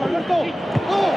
Oh!